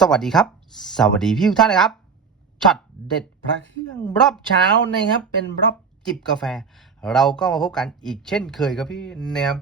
สวัสดีครับ สวัสดีพี่ทุกท่านนะครับช็อตเด็ดพระเครื่องรอบเช้านะครับ เป็นรอบจิบกาแฟ เราก็มาพบกันอีกเช่นเคยครับพี่นะครับ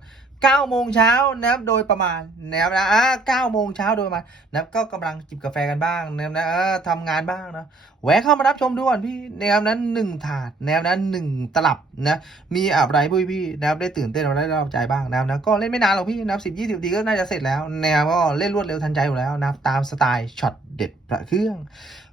9โมงเช้านะครับโดยประมาณนะครับนะอ่า9โมงเช้าโดยประมาณนะครับก็กำลังจิบกาแฟกันบ้างนะครับนะเออทำงานบ้างนะแวะเข้ามารับชมดูก่อนพี่นะครับนั้นหนึ่งถาดนะครับนั้นหนึ่งตลับนะมีอะไรพวกพี่นะครับได้ตื่นเต้นได้รับใจบ้างนะครับนะก็เล่นไม่นานหรอกพี่นะครับสิบยี่สิบทีก็น่าจะเสร็จแล้วนะครับก็เล่นรวดเร็วทันใจอยู่แล้วนะครับตามสไตล์ช็อตเด็ดพระเครื่อง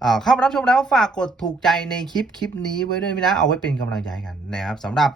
เอ่อเข้ามารับชมแล้วฝากกดถูกใจในคลิปคลิปนี้ไว้ด้วยนะเอาไว้เป็นกำลังใจกันนะครับสำหรับ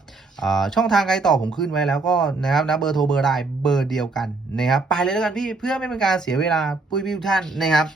ช่องทางไกลต่อผมขึ้นไว้แล้วก็นะครับนะเบอร์โทรเบอร์ไลน์เบอร์เดียวกันนะครับไปเลยแล้วกันพี่เพื่อไม่เป็นการเสียเวลาปุ้ยพี่ท่านนะครับ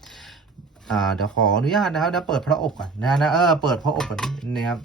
เดี๋ยวขออนุญาตนะครับนะเปิดพระอบก่อนนะนะเออเปิดพระอบก่อนพี่นะครับ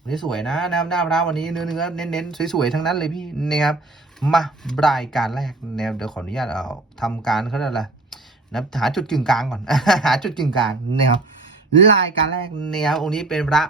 วันนี้สวยนะนะครับหน้าพระวันนี้เนื้อเนื้อเน้นเน้นๆสวยๆทั้งนั้นเลยพี่นะครับมารายการแรกนะครับเดี๋ยวขออนุญาตเอาทำการเขาเรียกอะไรนะหาจุดกึ่งกลางก่อน หาจุดกึ่งกลางนะครับ รายการแรกเนี่ยองค์นี้เป็นพระ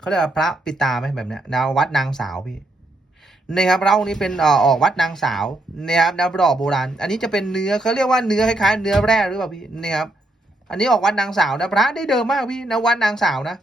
เขาเรียกว่าพระปิตาไหมแบบเนี้ยแนววัดนางสาวพี่นะครับพระองค์นี้เป็นอ่อออกวัดนางสาวนะครับแนวดอกโบราณ อันนี้จะเป็นเนื้อเขาเรียกว่าเนื้อคล้ายๆเนื้อแร่หรือเปล่าพี่นะครับอันนี้ออกวัดนางสาวนะพระได้เดิมมากพี่นะวัดนางสาวนะ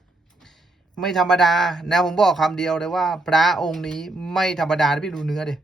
ไม่ธรรมดานะผมบอกคำเดียวเลยว่า พระองค์นี้ไม่ธรรมดานะพี่ดูเนื้อดิ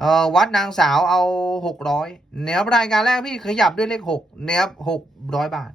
เอ่อวัดนางสาวเอาหกร้อยแนวรายการแรกพี่ขยับด้วยเลขหกเนะครับหกร้อยบาท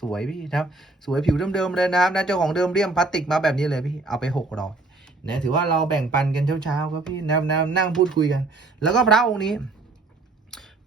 สวยพี่นะครับสวยผิวเดิมๆเลยนะครับนะเจ้าของเดิมเรียมพลาสติกมาแบบนี้เลยพี่เอาไปหกร้อยนะถือว่าเราแบ่งปันกันเช้าๆครับพี่นะนะนั่งพูดคุยกัน แล้วก็พระองค์นี้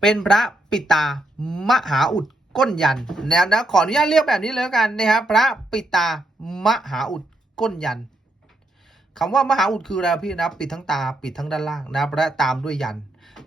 เป็นพระปิตามหาอุดก้นยันนะครับนะขออนุญาตเรียกแบบนี้เลยกันนะครับพระปิตามหาอุดก้นยันคำว่ามหาอุดคืออะไรพี่นะปิดทั้งตาปิดทั้งด้านล่างนะและตามด้วยยัน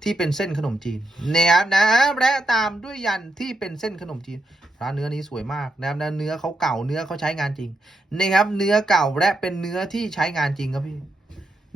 ที่เป็นเส้นขนมจีนนะครับนะและตามด้วยยันที่เป็นเส้นขนมจีน พระเนื้อนี้สวยมากนะครับเนื้อเขาเก่าเนื้อเขาใช้งานจริงนะครับ เนื้อเก่าและเป็นเนื้อที่ใช้งานจริงครับพี่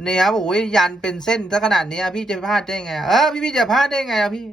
นะครับโอ้ยยันเป็นเส้นซะขนาดนี้พี่จะพลาดได้ไงเออพี่พี่จะพลาดได้ไงอะพี่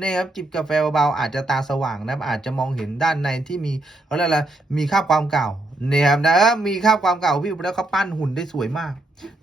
นะครับจิบกาแฟเบาๆอาจจะตาสว่างนะครับอาจจะมองเห็นด้านในที่มีเขาเรียกอะไรมีคราบความเก่านะครับนะเออมีคราบความเก่าพี่แล้วเขาปั้นหุ่นได้สวยมาก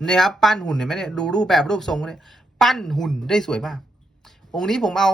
นะครับปั้นหุ่นเห็นไหมเนี่ยดูรูปแบบรูปทรงเนี่ยปั้นหุ่นได้สวยมาก องค์นี้ผมเอา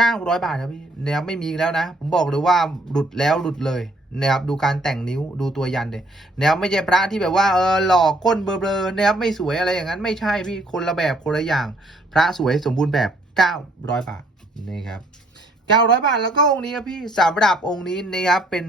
900 บาทครับพี่นะครับไม่มีแล้วนะ ผมบอกเลยว่าหลุดแล้วหลุดเลยนะครับดูการแต่งนิ้วดูตัวยันเลยนะครับไม่ใช่พระที่แบบว่าเออหล่อก้นเบลอๆนะครับไม่สวยอะไรอย่างนั้นไม่ใช่พี่คนละแบบคนละอย่าง พระสวยสมบูรณ์แบบ 900 บาทนะครับ900 บาทแล้วก็องค์นี้ครับพี่สำหรับองค์นี้นะครับเป็น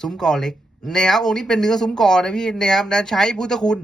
ซุ้มกอเล็กนะครับองค์นี้เป็นเนื้อซุ้มกอนะพี่นะครับนะใช้พุทธคุณ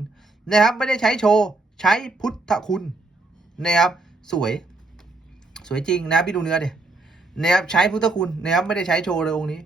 นะครับไม่ได้ใช้โชว์ใช้พุทธคุณนะครับสวย สวยจริงนะพี่ดูเนื้อเดี๋ย นะครับใช้พุทธคุณนะครับไม่ได้ใช้โชว์เลยองค์นี้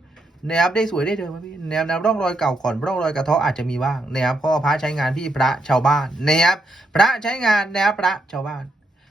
นะครับได้สวยได้เดิมพี่นะครับนะร่องรอยเก่าก่อนร่องรอยกระเทาะอาจจะมีบ้างนะครับพ่อพระใช้งานพี่พระชาวบ้านนะครับพระใช้งานนะครับพระชาวบ้าน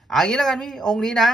เอางี้แล้วกันพี่องค์นี้นะ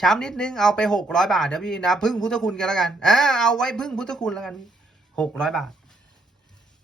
ช้ำนิดนึงเอาไปหกร้อยบาทนะพี่นะพึ่งพุทธคุณกันแล้วกันอ่าเอาไว้พึ่งพุทธคุณแล้วกันพี่หกร้อยบาท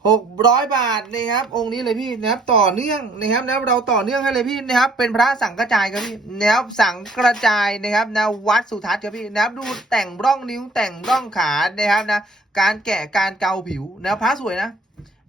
หกร้อยบาทนะครับองค์นี้เลยพี่นะครับต่อเนื่องนะครับนะเราต่อเนื่องให้เลยพี่นะครับเป็นพระสังกระจายครับพี่นะครับสังกระจายนะครับนะวัดสุทัศน์ครับพี่นะครับดูแต่งร่องนิ้วแต่งร่องขานะครับนะการแกะการเกาผิวนะพระสวยนะ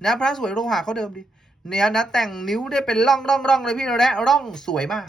นะพระสวยโลหะเขาเดิมดีเนี่ยนะแต่งนิ้วได้เป็นร่องร่องร่องเลยพี่และร่องสวยมาก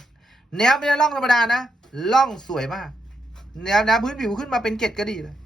เนี่ยไม่ใช่ร่องธรรมดานะร่องสวยมากเนี่ยนะพื้นผิวขึ้นมาเป็นเกล็ดกระดีเลย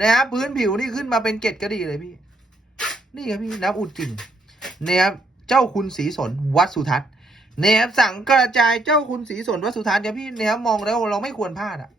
นะครับพื้นผิวนี่ขึ้นมาเป็นเกล็ดกระดีเลยพี่ นี่ครับพี่น้ำอุดจริงนะครับเจ้าคุณศรีสนวัดสุทัศน์นะครับสั่งกระจายเจ้าคุณศรีสนวัดสุทัศน์เนี่ยพี่นะครับมองแล้วเราไม่ควรพลาดอะ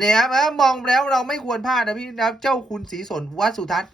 นะครับเออมองแล้วเราไม่ควรพลาดนะพี่นะครับเจ้าคุณศรีสนวัดสุทัศน์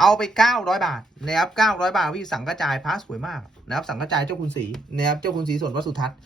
เอาไป 900 บาทนะครับ900 บาทพี่สั่งกระจายพระสวยมากนะครับสั่งกระจายเจ้าคุณศรีนะครับเจ้าคุณศรีสนวัดสุทัศน์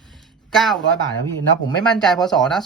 900 บาทนะพี่นะผมไม่มั่นใจพศนะ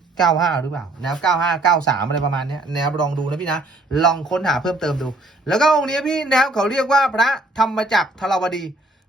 2495 หรือเปล่านะครับ95 93 อะไรประมาณนี้นะครับลองดูนะพี่นะลองค้นหาเพิ่มเติมดู แล้วก็องค์นี้พี่นะครับเขาเรียกว่าพระธรรมจักรทรวดี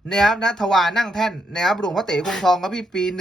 นะครับนะทวานั่งแท่นนะครับหลวงพ่อเต๋คงทองครับพี่ปี 14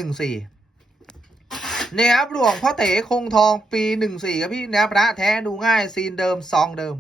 นะครับหลวงพ่อเต๋คงทองปี 14ครับพี่นะครับพระแท้ดูง่ายซีนเดิมซองเดิม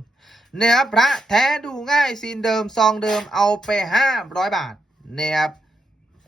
นะครับพระแท้ดูง่ายซีนเดิมซองเดิมเอาไป 500 บาทนะครับ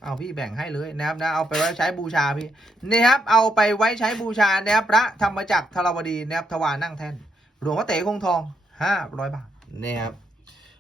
เอาพี่แบ่งให้เลยนะครับนะเอาไปไว้ใช้บูชาพี่นะครับ เอาไปไว้ใช้บูชานะครับพระธรรมจักรทรวดีนะครับทวานั่งแท่นหลวงพ่อเต๋คงทองห้าร้อยบาทนะครับ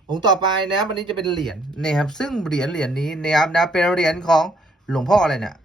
องค์ต่อไปนะครับวันนี้จะเป็นเหรียญนะครับ ซึ่งเหรียญเหรียญนี้นะครับนะเป็นเหรียญของหลวงพ่ออะไรเนี่ย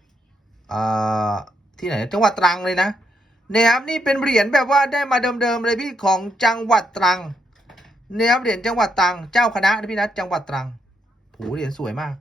ที่ไหนจังหวัดตรังเลยนะนะครับนี่เป็นเหรียญแบบว่าได้มาเดิมๆเลยพี่ของจังหวัดตรังเนี่ยครับเหรียญจังหวัดตรังเจ้าคณะพี่นัทจังหวัดตรังโหเหรียญสวยมาก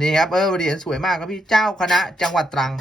นี่ครับเออเหรียญสวยมากครับพี่เจ้าคณะจังหวัดตรัง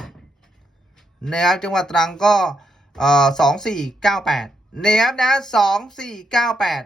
นะครับจังหวัดตรังก็เอ่อสองสี่เก้าแปดนะครับนะสองสี่เก้าแปด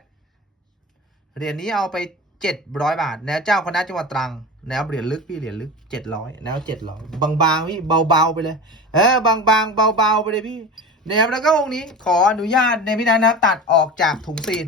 เหรียญนี้เอาไปเจ็ดร้อยบาทนะเจ้าคณะจังหวัดตรังนะครับเหรียญลึกพี่เหรียญลึกเจ็ดร้อยนะครับเจ็ดร้อยบางๆพี่เบาๆไปเลยเออบางๆเบาๆไปเลยพี่นะครับแล้วก็องค์นี้ขออนุญาตในพี่นัทนะครับตัดออกจากถุงซีน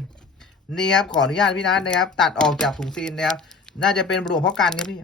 นี่ครับขออนุญาตพี่นัทนะครับ ตัดออกจากถุงซีนนะครับน่าจะเป็นหลวงพ่อกันครับพี่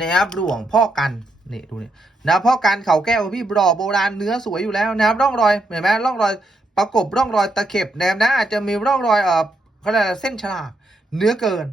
นะครับหลวงพ่อกันนี่ดูนี่นะพ่อกันเขาแก้วพี่บรอโบราณเนื้อสวยอยู่แล้วนะครับร่องรอยเห็นไหมร่องรอยประกบร่องรอยตะเข็บนะครับนะอาจจะมีร่องรอยเออเขาเรียกอะไรเส้นฉลากเนื้อเกิน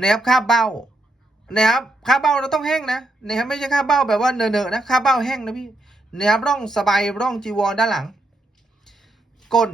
นะครับคาบเบ้านะครับคาบเบ้าเราต้องแห้งนะนะครับไม่ใช่คาบเบ้าแบบว่าเนอะๆนะคาบเบ้าแห้งนะพี่นะครับร่องสบายร่องจีวรด้านหลัง ก้น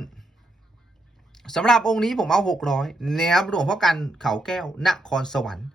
สำหรับองค์นี้ผมเอาหกร้อยนะครับหลวงพ่อกันเขาแก้วนครสวรรค์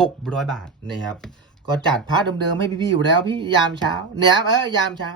หกร้อยบาทนะครับ ก็จัดพระเดิมๆให้พี่ๆอยู่แล้วพี่ยามเช้าเนะครับเออยามเช้า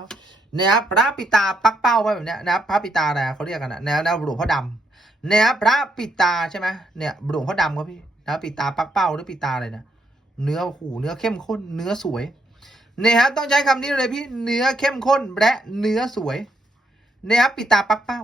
เนะครับพระปิตาปักเป้าไว้แบบเนี้ยนะพระปิตาอะไรเขาเรียกกันนะนะครับนะหลวงพ่อดำเนะครับพระปิตาใช่ไหมเนี่ยหลวงพ่อดำครับพี่นะปิตาปักเป้าหรือปิตาอะไรนะเนื้อหูเนื้อเข้มข้นเนื้อสวยเนี่ยครับต้องใช้คำนี้เลยพี่เนื้อเข้มข้นและเนื้อสวยเนี่ยครับปิตาปักเป้า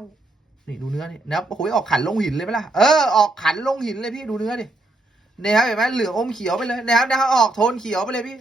นี่ดูเนื้อนี่นะครับโอ้โหออกขันลงหินเลยไหมล่ะเออออกขันลงหินเลยพี่ดูเนื้อดิ นี่ยครับเห็นไหมเหลืองอมเขียวไปเลยนะครับนะครับออกโทนเขียวไปเลยพี่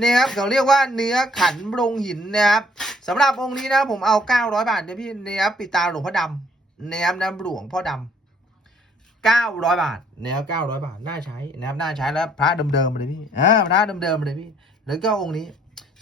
เนี่ยครับเขาเรียกว่าเนื้อขันลงหินนะครับสำหรับองค์นี้นะผมเอา 900 บาทเนี่ยพี่เนี่ยครับปิดตาหลวงพ่อดำเนี่ยครับน้ำหลวงพ่อดำ900 บาทนะครับ900 บาท น่าใช้นะครับน่าใช้แล้วพระเดิมๆเลยพี่อ่าพระเดิมๆเลยพี่ แล้วก็องค์นี้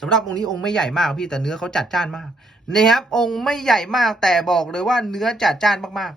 สำหรับองค์นี้องค์ไม่ใหญ่มากพี่แต่เนื้อเขาจัดจ้านมากนะครับองค์ไม่ใหญ่มากแต่บอกเลยว่าเนื้อจัดจ้านมาก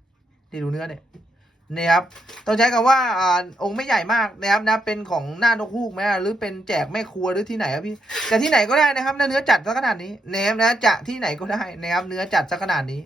ๆนี่ดูเนื้อเนี่ย นะครับต้องใช้คำว่าอ่าองค์ไม่ใหญ่มากนะครับนะเป็นของหน้านกฮูกไหมหรือเป็นแจกแม่ครัวหรือที่ไหนครับพี่แต่ที่ไหนก็ได้นะครับเนื้อจัดซะขนาดนี้นะครับนะจะที่ไหนก็ได้นะครับเนื้อจัดซะขนาดนี้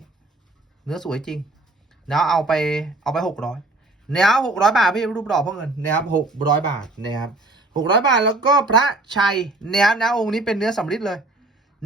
เนื้อสวยจริงนะเอาไปเอาไปหกร้อยนะครับหกร้อยบาทพี่รูปดอกพ่อเงินนะครับหกร้อยบาทนะครับหกร้อยบาทแล้วก็พระชัยนะครับนะองค์นี้เป็นเนื้อสำริดเลย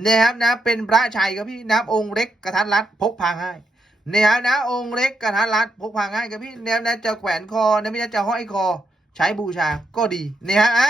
นะครับนะเป็นพระชัยครับพี่นะครับองค์เล็กกระทัดรัดพกพาง่าย นะครับนะ องค์เล็กกระทัดรัดพกพาง่ายครับพี่เนะครับนะจะแขวนคอเนะพี่จะห้อยคอ ใช้บูชาก็ดีนะฮะอ่า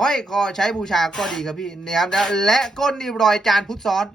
ห้อยคอใช้บูชาก็ดีครับพี่เนะครับนะและก้นนี่รอยจานพุทธซ้อน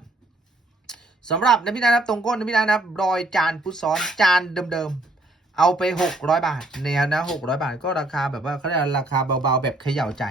สำหรับนะพี่นะครับตรงก้นนะพี่นะครับรอยจานพุทธซ้อนจานเดิมๆเอาไป 600 บาทเนี่ยนะ600 บาทก็ราคาแบบว่าเขาเรียกราคาเบาๆแบบเขย่าใจ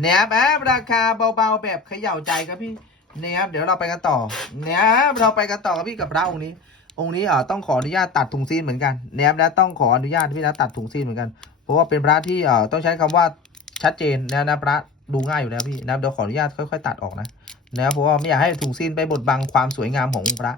เนี่ยแอบราคาเบาๆแบบเขย่าใจครับพี่เนี่ยครับเดี๋ยวเราไปกันต่อเนี่ยเราไปกันต่อครับพี่กับพระองค์นี้ องค์นี้เอ่อต้องขออนุญาตตัดถุงซีนเหมือนกันเนี่ยนะต้องขออนุญาตพี่นะตัดถุงซีนเหมือนกัน เพราะว่าเป็นพระที่เอ่อต้องใช้คำว่าชัดเจนนะนะพระดูง่ายอยู่แล้วพี่นะเดี๋ยวขออนุญาตค่อยๆ ตัดออกนะนะเพราะว่าไม่อยากให้ถุงซีนไปบดบังความสวยงามขององค์พระ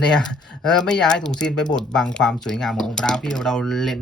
เนี่ยเออไม่อยากให้ถุงซีนไปบดบังความสวยงามขององค์พระพี่เรา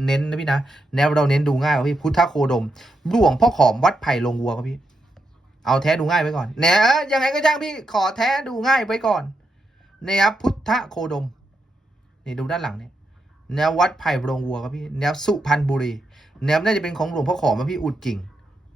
เน้นนะพี่นะแนวเราเน้นดูง่ายครับพี่พุทธโคดมหลวงพ่อขอมวัดไผ่ลงวัวครับพี่ เอาแท้ดูง่ายไว้ก่อนเนี่ยยังไงก็ช่างพี่ขอแท้ดูง่ายไว้ก่อนเนี่ยครับพุทธโคดม นี่ดูด้านหลังเนี่ยแนววัดไผ่โรงวัวครับพี่แนวสุพรรณบุรีแนวน่าจะเป็นของหลวงพ่อขอมอะพี่อุดกิ่ง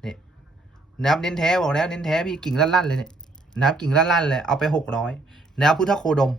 เนี่ยแนวเน้นแท้บอกแล้วเน้นแท้พี่กิ่งลั่นๆเลยเนี่ยแนวกิ่งลั่นๆเลยเอาไปหกร้อยแนวพุทธโคดม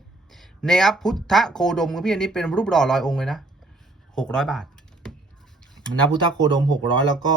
แนวพุทธโคดมครับพี่อันนี้เป็นรูปหล่อลอยองค์เลยนะหกร้อยบาทแนวพุทธโคดมหกร้อยแล้วก็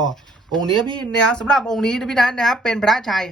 องค์นี้พี่แนวสำหรับองค์นี้นะพี่นัทนนะครับเป็นพระชัย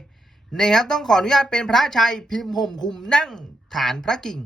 นะครับต้องขออนุญาตเป็นพระชัยพิมพ์ห่มคุมนั่งฐานพระกิ่ง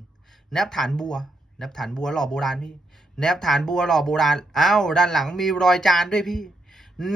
แนบฐานบัว นบฐานบัวหล่อโบราณพี่แนบฐานบัวหล่อโบราณอ้าวด้านหลังมีรอยจานด้วยพี่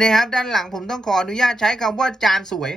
นะครับด้านหลังผมต้องขออนุญาตใช้คำว่าจานสวย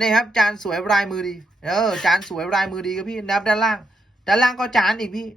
นะครับจานสวยลายมือดี เออจานสวยลายมือดีครับพี่นะครับด้านล่าง ด้านล่างก็จานอีกพี่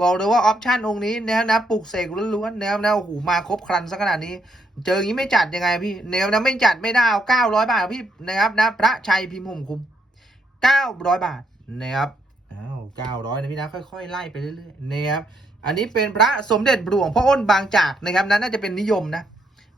บอกเลยว่าออปชันองค์นี้นะครับนะปลุกเสกล้วนๆนะครับนะโอ้โหมาครบครันสักขนาดนี้ เจออย่างนี้ไม่จัดยังไงพี่แนวนะไม่จัดไม่ได้เอาเก้าร้อยบาทพี่นะครับนะพระชัยพิมพ์ห่มคุมเก้าร้อยบาทนะครับ อ้าวเก้าร้อยนะพี่นะค่อยๆไล่ไปเรื่อยๆนะครับอันนี้เป็นพระสมเด็จหลวงพ่ออ้นบางจากนะครับนั้นน่าจะเป็นนิยมนะ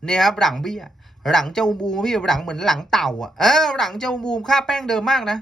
นะครับหลังเบี้ยหลังเจ้าบูมพี่หลังเหมือนหลังเต่าอะเออหลังเจ้าบูมค่าแป้งเดิมมากนะ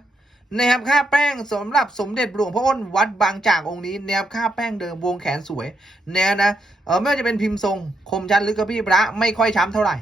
นะครับค่าแป้งสำหรับสมเด็จหลวงพ่ออ้นวัดบางจากองค์นี้นะครับค่าแป้งเดิมวงแขนสวยแนวนะเออไม่ว่าจะเป็นพิมพ์ทรงคมชัดลึกกับพี่พระไม่ค่อยช้ำเท่าไหร่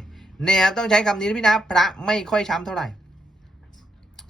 แนวต้องใช้คำนี้พี่นะพระไม่ค่อยช้ำเท่าไหร่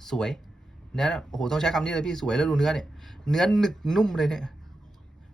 สวยเนื้อโอ้โหต้องใช้คำนี้เลยพี่สวยแล้วดูเนื้อเนี่ย เนื้อหนึกนุ่มเลยเนี่ย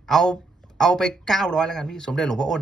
เอาเอาไปเก้าร้อยแล้วกันพี่สมเด็จหลวงพ่ออ้น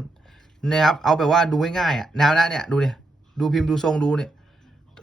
นะครับเอาแบบว่าดูง่ายๆอะแนวน้าเนี่ยดูเนี่ยดูพิมพ์ดูทรงดูเนี่ย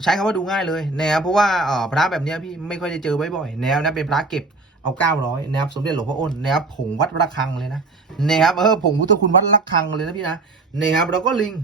ใช้คำว่าดูง่ายเลยนะครับเพราะว่าเอ่อพระแบบเนี้ยพี่ไม่ค่อยจะเจอบ่อยๆแนวนะเป็นพระเก็บเอาเก้าร้อยนะครับสมเด็จหลวงพ่ออ้นนะครับผงวัดระฆังเลยนะนะครับเออผงพุทธคุณวัดระฆังเลยนะพี่นะนะครับแล้วก็ลิง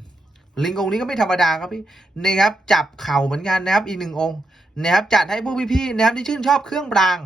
ลิงองค์นี้ก็ไม่ธรรมดาครับพี่นะครับจับเข่าเหมือนกันนะครับอีกหนึ่งองค์ นะครับจัดให้พวกพี่ๆนะครับที่ชื่นชอบเครื่องราง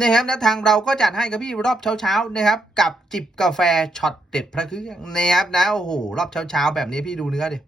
นะครับนะทางเราก็จัดให้กับพี่รอบเช้าๆนะครับกับจิบกาแฟช็อตเด็ดพระเครื่องนะครับนะโอ้โหรอบเช้าๆแบบนี้พี่ดูเนื้อดิ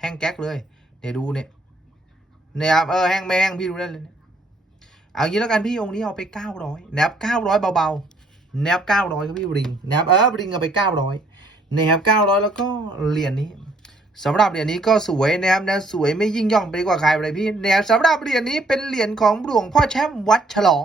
แห้งแก๊กเลยเดี๋ยวดูเนี่ยนะครับเออแห้งไม่แห้งพี่ดูได้เลยเนี่ยเอางี้แล้วกันพี่องค์นี้เอาไปเก้าร้อยนะครับเก้าร้อยเบาๆนะครับเก้าร้อยครับพี่ริงนะครับเออริงเอาไปเก้าร้อยนะครับเก้าร้อยแล้วก็เหรียญนี้ สำหรับเหรียญนี้ก็สวยนะครับนะสวยไม่ยิ่งย่องไปกว่าใครเลยพี่นะครับสำหรับเหรียญนี้เป็นเหรียญของหลวงพ่อแช่มวัดฉลอง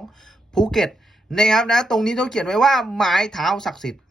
ภูเก็ตนะครับนะตรงนี้เขาเขียนไว้ว่าไม้เท้าศักดิ์สิทธิ์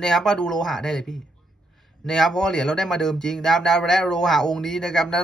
นะครับมาดูโลหะได้เลยพี่นะครับเพราะเหรียญเราได้มาเดิมจริงนะครับนะและโลหะองค์นี้นะครับนะ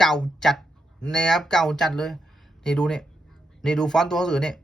เก่าจัดนะครับเก่าจัดเลยนี่ดูเนี่ยนี่ดูฟอนต์ตัวหนังสือเนี่ย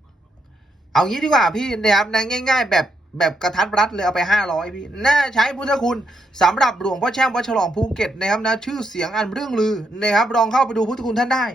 เอางี้ดีกว่าพี่นะครับนะง่าย ๆ แบบ แบบกระทัดรัดเลยเอาไปห้าร้อยพี่ น่าใช้พุทธคุณสำหรับหลวงพ่อแช่มวัดฉลองภูเก็ตนะครับนะชื่อเสียงอันเรื่องลือนะครับลองเข้าไปดูพุทธคุณท่านได้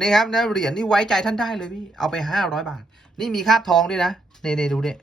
นะครับนะเหรียญนี่ไว้ใจท่านได้เลยพี่เอาไปห้าร้อยบาท นี่มีคาบทองด้วยนะเน่ๆดูเนี่ย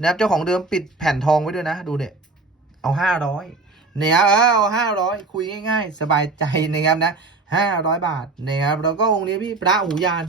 นะครับเจ้าของเดิมปิดแผ่นทองไว้ด้วยนะ ดูเนี่ยเอาห้าร้อยเนี่ยเออเอาห้าร้อยคุยง่าย ๆ สบายใจนะครับนะห้าร้อยบาทนะครับแล้วก็องค์นี้พี่พระหูยาน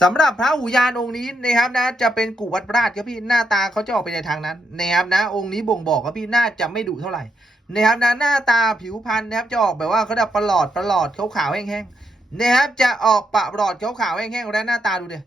สำหรับพระหูยานองค์นี้นะครับนะจะเป็นกุวัดราชครับพี่หน้าตาเขาจะออกไปในทางนั้นนะครับนะองค์นี้บ่งบอกครับพี่น่าจะไม่ดุเท่าไหร่นะครับนะหน้าตาผิวพรรณนะครับจะออกแบบว่าเขาจะประหลอดประหลอดขาวขาวๆแห้งๆนะครับจะออกปะประหลอดขาวขาวๆแห้งๆและหน้าตาดูดิ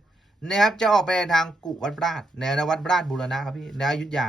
นะครับจะออกไปทางกุวัดราชแนววัดราชบูรณะครับพี่แนวยุทธยา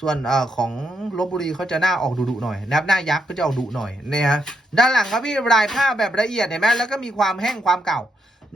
ส่วนเอ่อของลบบุรีเขาจะหน้าออกดุๆหน่อยนะครับหน้ายักษ์ก็จะออกดุหน่อยนะฮะด้านหลังครับพี่ลายผ้าแบบละเอียดเห็นไหมแล้วก็มีความแห้งความเก่า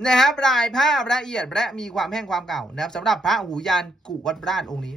นะครับลายผ้าละเอียดและมีความแห้งความเก่านะครับสำหรับพระหูยานกุวัดราชองค์นี้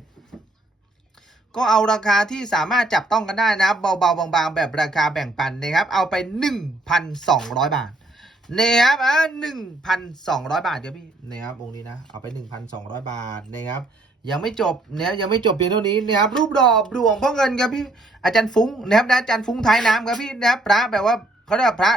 ก็เอาราคาที่สามารถจับต้องกันได้นะครับ เบาๆบางๆ แบบราคาแบ่งปันนะครับ เอาไป 1,200 บาทนะครับอะ1,200บาทครับพี่นะครับองค์นี้นะเอาไป1,200บาทนะครับ ยังไม่จบเนี่ยยังไม่จบเพียงเท่านี้นะครับรูปดอกดวงพ่อเงินครับพี่อาจารย์ฟุ้งนะครับอาจารย์ฟุ้งท้ายน้ำครับพี่นะครับพระแบบว่าเขาเรียกพระ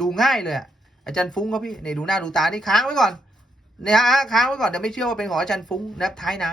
ดูง่ายเลยอะ อาจารย์ฟุ้งครับพี่นี่ดูหน้าดูตานี่ค้างไว้ก่อนเนี่ยฮะค้างไว้ก่อนเดี๋ยวไม่เชื่อว่าเป็นของอาจารย์ฟุ้งนะครับท้ายน้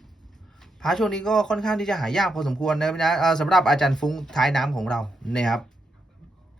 ำพระช่วงนี้ก็ค่อนข้างที่จะหายากพอสมควรนะนะเอ่อสำหรับอาจารย์ฟุ้งท้ายน้ำของเราเนี่ยครับ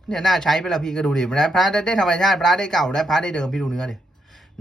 เนี่ยน่าใช้ไปแล้วพี่ก็ดูดินะพระได้ธรรมชาติพระได้เก่าและพระได้เดิมพี่ดูเนื้อดิ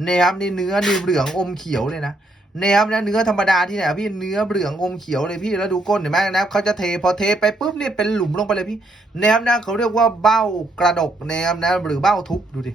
นะครับนี่เนื้อนี่เหลืองอมเขียวเลยนะ นะครับนะเนื้อธรรมดาที่ไหนอะพี่เนื้อเหลืองอมเขียวเลยพี่แล้วดูก้นเห็นไหมนะครับเขาจะเทพอเทไปปุ๊บเนี่ยเป็นหลุมลงไปเลยพี่นะครับนะเขาเรียกว่าเบ้ากระดกนะครับนะหรือเบ้าทุบดูดิ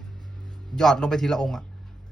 หยอดลงไปทีละองค์อะ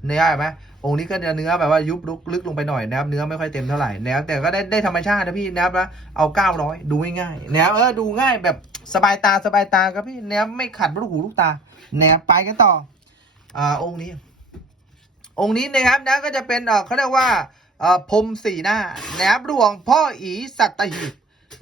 เนี่ยเห็นไหมองค์นี้ก็จะเนื้อแบบว่ายุบลุกลึกลงไปหน่อยนะครับเนื้อไม่ค่อยเต็มเท่าไหร่นะครับแต่ก็ได้ได้ธรรมชาตินะพี่นะครับนะเอาเก้าร้อยดูง่ายๆนะครับเออดูง่ายแบบสบายตาสบายตาครับพี่นะครับไม่ขัดลูกหูลูกตานะครับไปกันต่ออ่าองค์นี้ องค์นี้นะครับนะก็จะเป็นเออเขาเรียกว่า พรมสีหน้านะครับหลวงพ่ออีสัตหีบ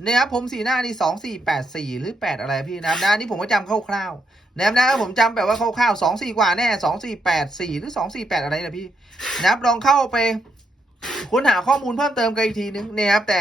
นะครับพรมสีหน้านี่สองสี่แปดสี่หรือแปดอะไรพี่นะครับนะนี่ผมก็จำคร่าวๆนะครับนะผมจำแบบว่าคร่าวๆสองสี่กว่าแน่สองสี่แปดสี่หรือสองสี่แปดอะไรนะพี่นะครับลองเข้าไปค้นหาข้อมูลเพิ่มเติมกันอีกทีนึงนะครับแต่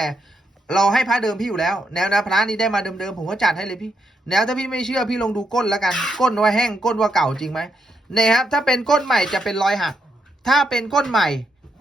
เราให้พระเดิมพี่อยู่แล้วแนวนะพระนี้ได้มาเดิมๆผมก็จัดให้เลยพี่แนวถ้าพี่ไม่เชื่อพี่ลองดูก้นแล้วกันก้นว่าแห้งก้นว่าเก่าจริงไหมนะครับถ้าเป็นก้นใหม่จะเป็นรอยหัก ถ้าเป็นก้นใหม่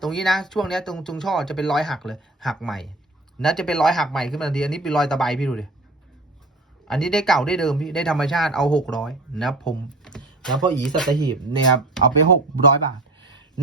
ตรงนี้นะช่วงนี้ตรงตรงช่อจะเป็นรอยหักเลย หักใหม่นะจะเป็นรอยหักใหม่ขึ้นมาทันทีอันนี้เป็นรอยตะไบพี่ดูดิอันนี้ได้เก่าได้เดิมพี่ได้ธรรมชาติเอาหกร้อยนะผมนะพ่ออีสัตหีบเนี่ยครับเอาไปหกร้อยบาท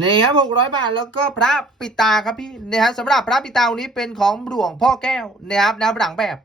นี่ครับหกร้อยบาทแล้วก็พระปิตาครับพี่นะครับสำหรับพระปิตาองค์นี้เป็นของหลวงพ่อแก้วนะครับนะหลังแบบ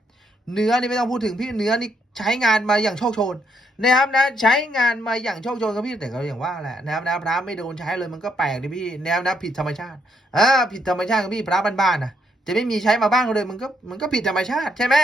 เนื้อนี่ไม่ต้องพูดถึงพี่เนื้อนี่ใช้งานมาอย่างโชคโชน นะครับนะใช้งานมาอย่างโชคโชนครับพี่แต่ก็อย่างว่าแหละนะครับนะพระไม่โดนใช้เลยมันก็แปลกดิพี่นะครับนะผิดธรรมชาติเออผิดธรรมชาติครับพี่พระบ้านๆนะจะไม่มีใช้มาบ้างเลยมันก็มันก็ผิดธรรมชาติใช่ไหม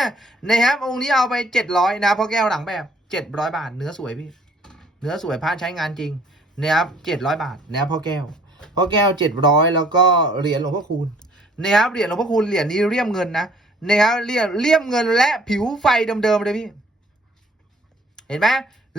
นะครับองค์นี้เอาไปเจ็ดร้อยนะพ่อแก้วหลังแบบเจ็ดร้อยบาทเนื้อสวยพี่ เนื้อสวยพระใช้งานจริงนะครับเจ็ดร้อยบาทนะครับพ่อแก้วพ่อแก้วเจ็ดร้อยแล้วก็เหรียญหลวงพ่อคูณนะครับเหรียญหลวงพ่อคูณเหรียญนี้เลี่ยมเงินนะนะครับเลี่ยมเลี่ยมเงินและผิวไฟเดิมๆเลยพี่ เห็นไหม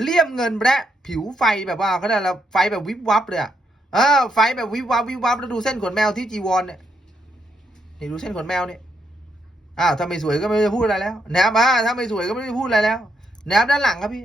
เลี่ยมเงินและผิวไฟแบบว่าเขาเรียกอะไรไฟแบบวิบวับเลยอะเออไฟแบบวิบวับวิบวับแล้วดูเส้นขนแมวที่จีวรเนี่ยนี่ดูเส้นขนแมวเนี่ยอ้าวถ้าไม่สวยก็ไม่ได้พูดอะไรแล้วนะครับอ่าถ้าไม่สวยก็ไม่ได้พูดอะไรแล้วนะครับด้านหลังครับพี่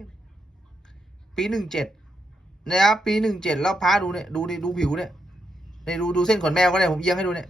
ปีหนึ่งเจ็ดนะครับปีหนึ่งเจ็ดแล้วพาดูเนี่ยดูนี่ดูผิวเนี่ยนี่ดูดูเส้นขนแมวก็ได้ผมเอียงให้ดูเนี่ย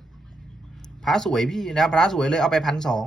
พระสวยพี่นะครับพระสวยเลยเอาไปพันสอง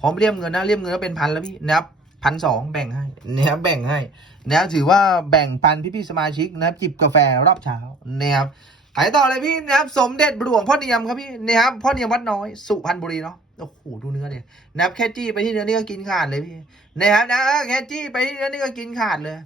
พร้อมเลี่ยมเงินนะเลี่ยมเงินก็เป็นพันแล้วพี่นะครับ พันสองแบ่งให้นะครับแบ่งให้นะครับถือว่าแบ่งปันพี่ๆสมาชิกนะครับจิบกาแฟรอบเช้านะครับไปต่อเลยพี่นะครับสมเด็จหลวงพ่อเนียมครับพี่นะครับพ่อเนียมวัดน้อยสุพรรณบุรีเนาะโอ้โหดูเนื้อเนี่ยนะครับแค่จี้ไปที่เนื้อนี่ก็กินขาดเลยพี่นะครับนะแค่จี้ไปที่เนื้อนี่ก็กินขาดเลย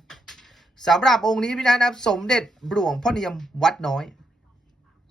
สำหรับองค์นี้พี่นะครับ สมเด็จหลวงพ่อเนียมวัดน้อย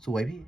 สวยพี่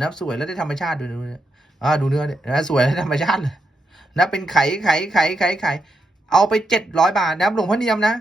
นับสวยแล้วได้ธรรมชาติด้วยดูเนี่ยอ่าดูเนื้อเนี่ยนะสวยแล้วธรรมชาติเลยนะเป็นไข่ไข่ไข่ไข่ไข่ เอาไปเจ็ดร้อยบาทนะครับหลวงพ่อเนียมนะ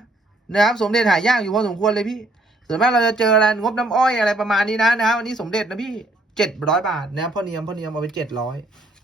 นะครับสมเด็จหายากอยู่พอสมควรเลยพี่ส่วนมากเราจะเจออะไรงบน้ำอ้อยอะไรประมาณนี้นะนะครับอันนี้สมเด็จนะพี่เจ็ดร้อยบาทนะครับพ่อเนียมพ่อเนียมเอาไปเจ็ดร้อย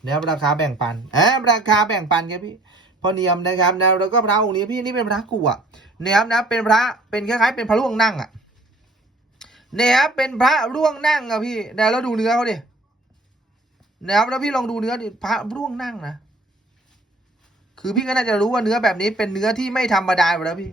นะครับราคาแบ่งปันเออราคาแบ่งปันครับพี่พ่อเนียมนะครับนะแล้วก็พระองค์นี้พี่นี่เป็นพระกุ่ะนี่ยครับนะเป็นพระเป็นคล้ายๆ เป็นพระร่วงนั่งอะนี่ยครับเป็นพระร่วงนั่งอะพี่นี่ยแล้วดูเนื้อเขาดินะครับแล้วพี่ลองดูเนื้อดิพระร่วงนั่งนะ คือพี่ก็น่าจะรู้ว่าเนื้อแบบนี้เป็นเนื้อที่ไม่ธรรมดาอยู่แล้วพี่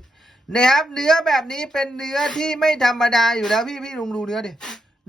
นะครับ เนื้อแบบนี้เป็นเนื้อที่ไม่ธรรมดาอยู่แล้วพี่พี่ลองดูเนื้อดิ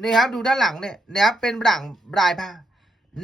นี่ครับดูด้านหลังเนี่ยนะครับเป็นหลังลายผ้า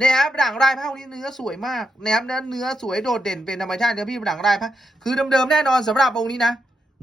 นี่ยครับหลังลายผ้าวกนี้เนื้อสวยมากนะครับเนื้อเนื้อสวยโดดเด่นเป็นธรรมชาติเนื้อพี่หลังลายผ้าคือเดิมๆแน่นอนสำหรับองค์นี้นะ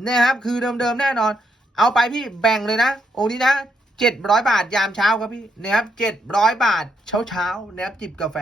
นะครับ คือเดิมๆแน่นอน เอาไปพี่แบ่งเลยนะองค์นี้นะเจ็ดร้อยบาทยามเช้าครับพี่นะครับเจ็ดร้อยบาทเช้าเช้าๆนะครับจิบกาแฟ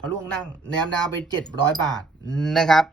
พอล่วงนั่งแนมดาวไปเจ็ดร้อยบาทนะครับ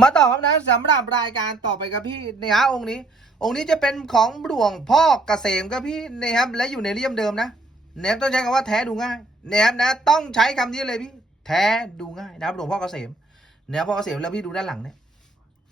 มาต่อครับนะสำหรับรายการต่อไปครับพี่นะฮะองค์นี้ องค์นี้จะเป็นของหลวงพ่อเกษมครับพี่นะครับและอยู่ในเลี่ยมเดิมนะเนมต้องใช้คำว่าแท้ดูง่ายเนมนะต้องใช้คำนี้เลยพี่ แท้ดูง่ายนะครับหลวงพ่อเกษมเนี่ยพ่อเกษมแล้วพี่ดูด้านหลังเนี่ย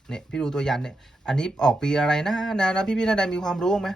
เนี่ยพี่ดูตัวยันเนี่ยอันนี้ออกปีอะไรนะนะนะพี่พี่ท่านใดมีความรู้ไหม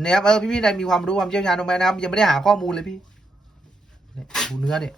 เนี่ยเออพี่พี่ท่านใดมีความรู้ความเชี่ยวชาญตรงไหมนะครับยังไม่ได้หาข้อมูลเลยพี่ เนี่ยดูเนื้อเนี่ย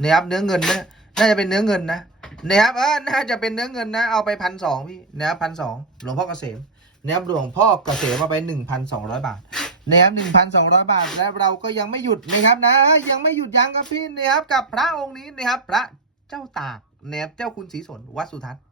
เนี่ยครับเนื้อเงินนะน่าจะเป็นเนื้อเงินนะเนี่ยครับเออน่าจะเป็นเนื้อเงินนะเอาไปพันสองพี่นะครับพันสองหลวงพ่อเกษมนะครับหลวงพ่อเกษมเอาไปหนึ่งพันสองร้อยบาทนะครับหนึ่งพันสองร้อยบาทและเราก็ยังไม่หยุดนะครับนะ ยังไม่หยุดยั้งครับพี่นะครับกับพระองค์นี้นะครับพระเจ้าตากนะครับเจ้าคุณศรีสนวัดสุทัศน์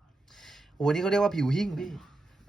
โอ้นี่เขาเรียกว่าผิวหิ้งพี่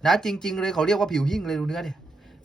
นะจริง ๆ เลยเขาเรียกว่าผิวหิ้งเลยดูเนื้อเนี่ย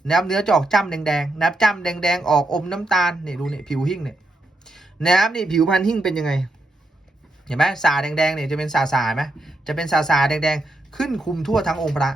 นะครับเนื้อจอกจ้ำแดงๆนะครับจ้ำแดงๆออกอมน้ำตาลเนี่ยดูเนี่ยผิวหิ้งเนี่ย นะครับนี่ผิวพันธุ์หิ้งเป็นยังไง เห็นไหมสาแดงๆเนี่ยจะเป็นสาสาไหมจะเป็นสาสาแดงๆ ขึ้นคุมทั่วทั้งองค์พระ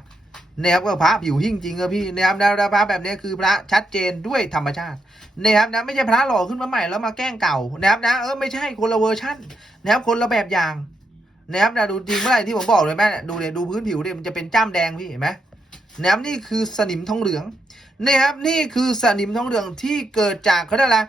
นะครับก็พระผิวหิ้งจริงครับพี่นะครับแล้วพระแบบนี้คือพระชัดเจนด้วยธรรมชาตินะครับนะไม่ใช่พระหล่อขึ้นมาใหม่แล้วมาแกล้งเก่านะครับนะเออไม่ใช่คนละเวอร์ชั่นนะครับคนละแบบอย่างนะครับนะดูจริงเมื่อไหร่ที่ผมบอกเลยแม่ดูเนี่ยดูพื้นผิวเนี่ยมันจะเป็นจ้ำแดงพี่เห็นไหมนะครับนี่คือสนิมทองเหลืองนะครับนี่คือสนิมทองเหลืองที่เกิดจากเขาเรียกอะไร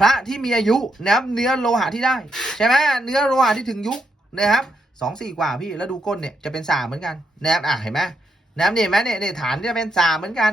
พระที่มีอายุนะครับเนื้อโลหะที่ได้ใช่ไหมเนื้อโลหะที่ถึงยุคนะครับสองสี่กว่าพี่แล้วดูก้นเนี่ยจะเป็นสามเหมือนกันนะครับอะเห็นไหมนะครับเนี่ยไหมเนี่ยเนี่ยฐานจะเป็นสามเหมือนกัน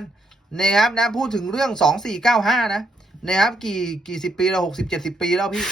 นะครับนะพูดถึงเรื่องสองสี่เก้าห้านะนะครับกี่กี่สิบปีแล้วหกสิบเจ็ดสิบปีแล้วพี่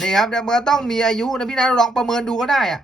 นี่ครับมันต้องมีอายุนะพี่นะลองประเมินดูก็ได้อะ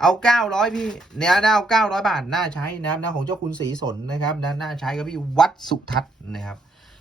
เอาเก้าร้อยพี่เนี่ยนะเอาเก้าร้อยบาทน่าใช้นะครับนะของเจ้าคุณศรีสนนะครับนะน่าใช้กับพี่วัดสุทัศน์นะครับ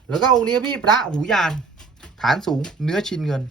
แล้วก็องค์นี้พี่พระหูยาน ฐานสูงเนื้อชินเงิน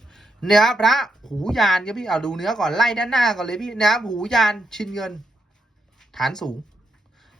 เนี่ยครับพระหูยานครับพี่เอาดูเนื้อก่อนไล่ด้านหน้าก่อนเลยพี่นะครับหูยานชินเงิน ฐานสูง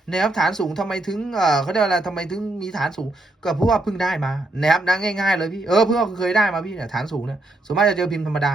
เนี่ยครับฐานสูงทำไมถึงเออเขาเรียกอะไรทำไมถึงมีฐานสูง ก็เพราะว่าเพิ่งได้มานะครับนะง่ายๆเลยพี่เออเพิ่งเคยได้มาพี่เนี่ยฐานสูงเนี่ยส่วนมากจะเจอพิมพ์ธรรมดา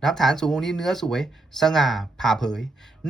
นะครับฐานสูงนี้เนื้อสวยสง่าผ่าเผย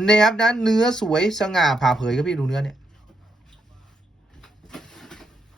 นะครับนะเนื้อสวยสง่าผ่าเผยครับพี่ดูเนื้อเนี่ย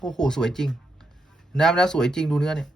โอ้โหสวยจริงนะครับนะสวยจริงดูเนื้อเนี่ย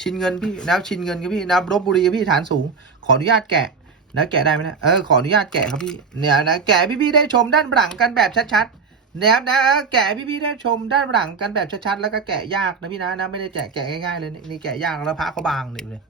ชินเงินพี่นะครับชินเงินครับพี่นะครับลบบุรีครับพี่ฐานสูง ขออนุญาตแกะนะแกะได้ไหมนะเออขออนุญาตแกะครับพี่เนี่ยนะแกะให้พี่ได้ชมด้านหลังกันแบบชัดๆนะครับนะแกะให้พี่ได้ชมด้านหลังกันแบบชัดๆแล้วก็แกะยากนะพี่นะนะไม่ได้แกะแกะง่ายๆเลยนี่นี่แกะยากแล้วพระเขาบางนี่เลย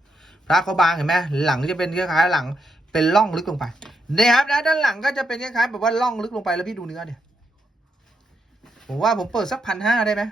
พระเขาบางเห็นไหมหลังจะเป็นคล้ายๆหลังเป็นร่องลึกลงไปนะครับนะด้านหลังก็จะเป็นคล้ายๆแบบว่าร่องลึกลงไปแล้วพี่ดูเนื้อเนี่ยผมว่าผมเปิดสักพันห้าได้ไหม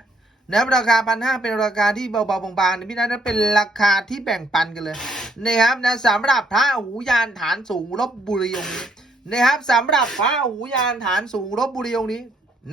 นะครับราคาพันห้าเป็นราคาที่เบาๆบางๆนะพี่นะนั่นเป็นราคาที่แบ่งปันกันเลยนะครับนะสำหรับพระหูยานฐานสูงลบบุรีองค์นี้นะครับสำหรับพระหูยานฐานสูงลบบุรีองค์นี้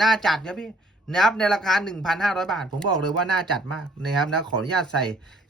น่าจัดครับพี่นะครับในราคา 1,500 บาท ผมบอกเลยว่าน่าจัดมากนะครับนะขออนุญาตใส่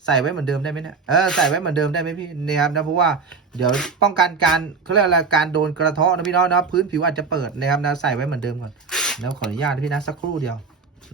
ใส่ไว้เหมือนเดิมได้ไหมเนี่ยเออใส่ไว้เหมือนเดิมได้ไหมพี่นะครับนะเพราะว่าเดี๋ยวป้องกันการเขาเรียกอะไรการโดนกระเทาะนะพี่น้องนะพื้นผิวอาจจะเปิดนะครับนะใส่ไว้เหมือนเดิมก่อนแล้วขออนุญาตพี่นะสักครู่เดียว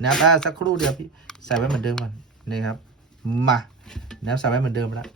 นะครับอ่าสักครู่เดียวพี่ใส่ไว้เหมือนเดิมก่อนนะครับมานะครับใส่ไว้เหมือนเดิมแล้ว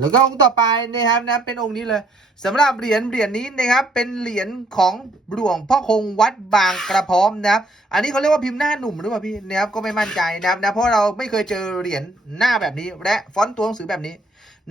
แล้วก็องค์ต่อไปนะครับนะเป็นองค์นี้เลยสำหรับเหรียญเหรียญนี้นะครับ เป็นเหรียญของหลวงพ่อคงวัดบางกระพร้อมนะครับ อันนี้เขาเรียกว่าพิมพ์หน้าหนุ่มหรือเปล่าพี่นะครับก็ไม่มั่นใจนะครับนะเพราะเราไม่เคยเจอเหรียญหน้าแบบนี้ และฟอนต์ตัวหนังสือแบบนี้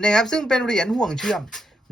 นะครับ ซึ่งเป็นเหรียญห่วงเชื่อม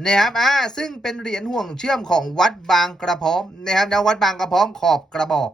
นะครับอ่าซึ่งเป็นเหรียญห่วงเชื่อมของวัดบางกระพร้อมนะครับนะวัดบางกระพร้อมขอบกระบอก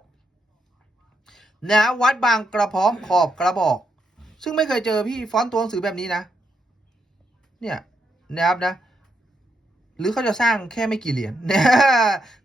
นะวัดบางกระพร้อมขอบกระบอก ซึ่งไม่เคยเจอพี่ฟอนต์ตัวหนังสือแบบนี้นะ เนี่ยนะครับนะ หรือเขาจะสร้างแค่ไม่กี่เหรียญนะ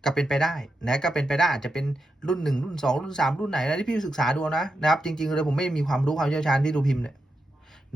ก็เป็นไปได้นะก็เป็นไปได้อาจจะเป็นรุ่นหนึ่งรุ่นสองรุ่นสามรุ่นไหนนะที่พี่ศึกษาดูนะนะครับ จริงๆเลยผมไม่มีความรู้ความเชี่ยวชาญที่ดูพิมพ์เนี่ย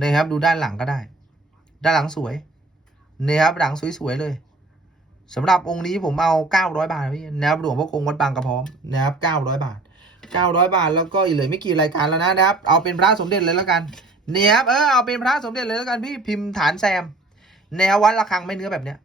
นะครับ ดูด้านหลังก็ได้ ด้านหลังสวยนะครับหลังสวยๆเลยสำหรับองค์นี้ผมเอา 900 บาทพี่นะครับหลวงพ่อคงวัดบางกระพร้อมนะครับ 900 บาท 900 บาท แล้วก็อีกเหลือไม่กี่รายการแล้วนะนะครับ เอาเป็นพระสมเด็จเลยแล้วกันเนี่ยครับเออเอาเป็นพระสมเด็จเลยแล้วกันพี่พิมพ์ฐานแซม แนววัดระฆังไม่เนื้อแบบเนี้ย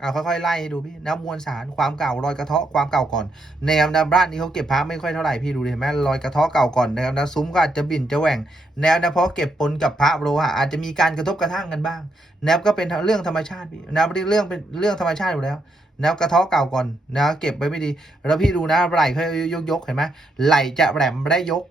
เอาค่อยๆไล่ให้ดูพี่แนวมวลสารความเก่ารอยกระเทาะความเก่าก่อนแนวนะบ้านนี้เขาเก็บพระไม่ค่อยเท่าไหร่พี่ดูดิเห็นไหมรอยกระเทาะเก่าก่อนนะครับนะซุ้มก็อาจจะบิ่นจะแหว่งแนวนะเพราะเก็บปนกับพระโลหะอาจจะมีการกระทบกระทั่งกันบ้าง แนวก็เป็นเรื่องธรรมชาติพี่แนวเรื่องเป็นเรื่องธรรมชาติอยู่แล้ว นวกระเทาะเก่าก่อนนะเก็บไว้ไม่ดี แล้วพี่ดูนะไหล่เขายกยกเห็นไหมไหล่จะแหลมได้ยก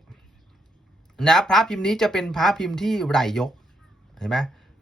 นะพระพิมพ์นี้จะเป็นพระพิมพ์ที่ไหล่ยกเห็นไหม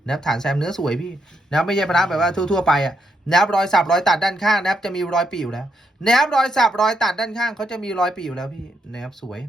นะฐานแซมเนื้อสวยพี่นะไม่ใช่พระแบบว่าทั่วๆไปอะนะรอยสับรอยตัดด้านข้างนะจะมีรอยปีอยู่แล้วนะรอยสับรอยตัดด้านข้างเขาจะมีรอยปีอยู่แล้วพี่นะครับสวย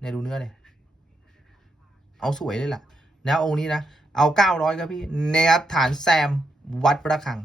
เนี่ยดูเนื้อเลยเอาสวยเลยล่ะนะองค์นี้นะเอาเก้าร้อยครับพี่นะครับฐานแซมวัดประคัง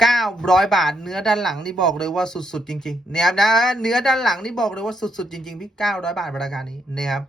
เก้าร้อยบาท เนื้อด้านหลังนี่บอกเลยว่าสุดๆจริงๆนะครับนะเนื้อด้านหลังนี่บอกเลยว่าสุดๆจริงๆพี่เก้าร้อยบาทราคานี้นะครับ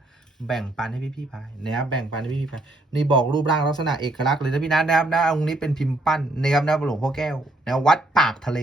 แบ่งปันให้พี่พี่ๆไปนะครับแบ่งปันให้พี่พี่ๆไปนี่บอกรูปร่างลักษณะเอกลักษณ์เลยนะพี่นัทนะครับนะองค์นี้เป็นพิมพ์ปั้นนะครับนะหลวงพ่อแก้วนะวัดปากทะเล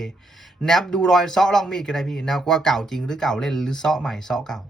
นะครับดูรอยเซาะร่องมีดกันได้พี่นะว่าเก่าจริงหรือเก่าเล่นหรือเซาะใหม่เซาะเก่า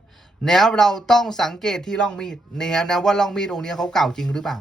นะครับเราต้องสังเกตที่ร่องมีดนะครับนะว่าร่องมีดองค์นี้เขาเก่าจริงหรือเปล่า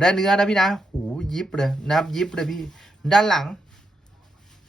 และเนื้อนะพี่นะหูยิบเลยนะครับยิบเลยพี่ ด้านหลัง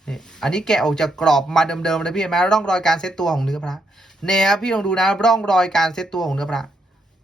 นี่อันนี้แกะออกจากกรอบมาเดิมๆเลยพี่เห็นไหมร่องรอยการเซตตัวของเนื้อพระเนี่ยครับพี่ลองดูนะร่องรอยการเซตตัวของเนื้อพระ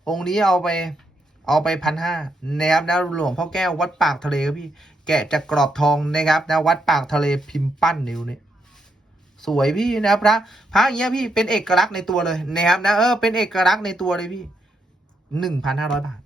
องค์นี้เอาไปเอาไปพันห้านะครับนะหลวงพ่อแก้ววัดปากทะเลพี่ แกะจากกรอบทองนะครับนะวัดปากทะเลพิมพ์ปั้นนิ้วนี่สวยพี่นะพระพระอย่างเงี้ยพี่เป็นเอกลักษณ์ในตัวเลยนะครับนะเออเป็นเอกลักษณ์ในตัวเลยพี่หนึ่งพันห้าร้อยบาท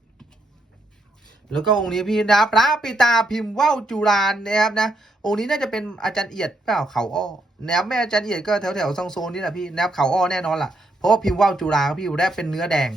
แล้วก็องค์นี้พี่นะพระปิตาพิมพ์ว่าวจุฬานะครับนะองค์นี้น่าจะเป็นอาจารย์เอียดเปล่าเขาอ้อนะครับไม่อาจารย์เอียดก็แถวแถวซองโซนนี่แหละพี่นะครับเขาอ้อแน่นอนล่ะเพราะว่าพิมพ์ว่าวจุฬาครับพี่อยู่ได้เป็นเนื้อแดง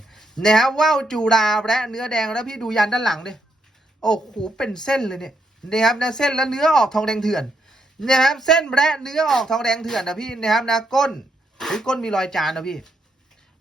นะครับว่าวจุฬาและเนื้อแดงแล้วพี่ดูยันด้านหลังดิโอ้โหเป็นเส้นเลยเนี่ยนะครับนะเส้นแล้วเนื้อออกทองแดงเถื่อนนะครับเส้นและเนื้อออกทองแดงเถื่อนนะพี่นะครับนะก้นเฮ้ยก้นมีรอยจานนะพี่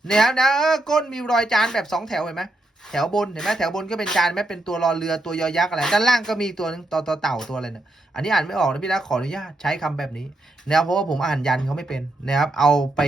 นะครับนะก้นมีรอยจานแบบสองแถวเห็นไหม แถวบนเห็นไหมแถวบนก็เป็นจานไหมเป็นตัวรอเรือตัวยอยักษ์อะไรด้านล่างก็มีตัวนึงตัวตัวเต่าตัวอะไรเนี่ยอันนี้อ่านไม่ออกนะพี่นะขออนุญาตใช้คำแบบนี้นะครับเพราะว่าผมอ่านยันเขาไม่เป็นนะครับเอาไป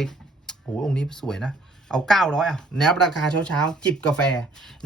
โอ้โหองค์นี้สวยนะเอา 900อะนะครับราคาเช้าเช้าๆจิบกาแฟ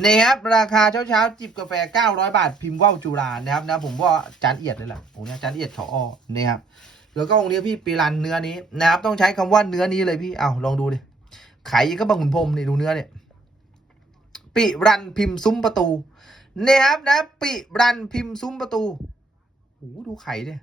นะครับราคาเช้าเช้าๆจิบกาแฟ 900 บาท พิมพ์ว่าวจุฬานะครับนะผมว่าจานเอียดเลยแหละองค์เนี้ยจานเอียดขอ้อนะครับแล้วก็องค์นี้พี่ปีรันเนื้อนี้นะครับต้องใช้คำว่าเนื้อนี้เลยพี่เอาลองดูดิไข่ก็บางขุนพรมนี่ดูเนื้อเนี่ย ปิรันพิมพ์ซุ้มประตูเนะครับนะ ปิรันพิมพ์ซุ้มประตูโอ้โหดูไข่เนี่ย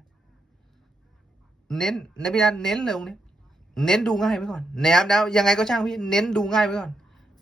เน้นนะพี่นันเน้นเลยตรงนี้เน้นดูง่ายไว้ก่อนนะครับนะยังไงก็ช่างพี่เน้นดูง่ายไว้ก่อน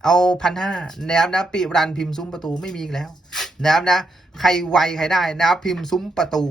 เอาพันห้านะครับนะปิรันพิมพ์ซุ้มประตูไม่มีอีกแล้วนะครับนะ ใครไวใครได้นะครับพิมพ์ซุ้มประตู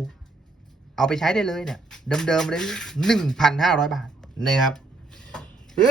เอาไปใช้ได้เลยเนี่ย เดิมๆเลยหนึ่งพันห้าร้อยบาทนะครับ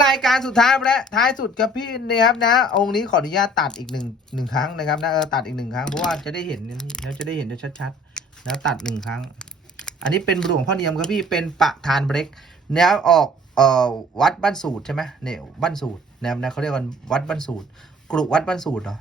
รายการสุดท้ายและท้ายสุดครับพี่นะครับนะ องค์นี้ขออนุญาตตัดอีกหนึ่งหนึ่งครั้งนะครับนะเออตัดอีกหนึ่งครั้งเพราะว่าจะได้เห็นแล้วจะได้เห็นได้ชัดๆ แล้วตัดหนึ่งครั้ง อันนี้เป็นหลวงพ่อเนียมครับพี่เป็นประธานเบรกแล้วออกเอ่อวัดบ้านสูตรใช่ไหมเนี่ยบ้านสูตรนะครับนะเขาเรียกว่าวัดบ้านสูตรกรุวัดบ้านสูตรเหรอ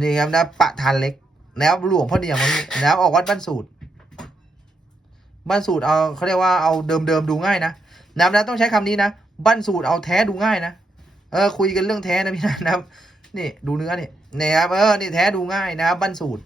นี่ครับนะประธานเล็กแล้วหลวงพ่อเนียมครับพี่แล้วออกวัดบ้านสูตรบ้านสูตรเอาเขาเรียกว่าเอาเดิมๆดูง่ายนะนะครับนะต้องใช้คำนี้นะ บ้านสูตรเอาแท้ดูง่ายนะ เออคุยกันเรื่องแท้นะพี่นันนะครับ นี่ดูเนื้อนี่นะครับเออนี่แท้ดูง่ายนะครับบ้านสูตร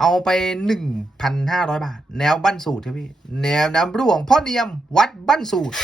เอาไปหนึ่งพันห้าร้อยบาท แนวบ้านสูตรครับพี่แนวน้ำร่วงพ่อเนียมวัดบ้านสูตร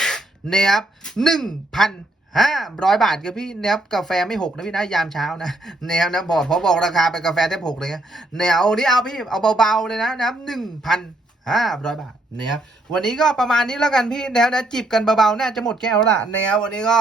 นะครับหนึ่งพันห้าร้อยบาทครับพี่แนวกาแฟไม่หกนะพี่นะยามเช้านะแนวนะบอกพอบอกราคาไปกาแฟแทบหกเลยนะแนวนี้เอาพี่เอาเบาๆเลยนะนะครับหนึ่งพัน ห้าร้อยบาทนะครับวันนี้ก็ประมาณนี้แล้วกันพี่แล้วนะจิบกันเบาๆน่าจะหมดแก้วแล้วละแนววันนี้ก็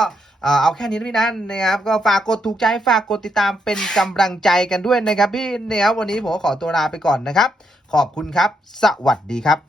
เอาแค่นี้พี่นันนะครับก็ฝากกดถูกใจฝากกดติดตามเป็นกำลังใจกันด้วยนะครับพี่เนี่ยครับวันนี้ผมขอตัวลาไปก่อนนะครับ ขอบคุณครับ สวัสดีครับ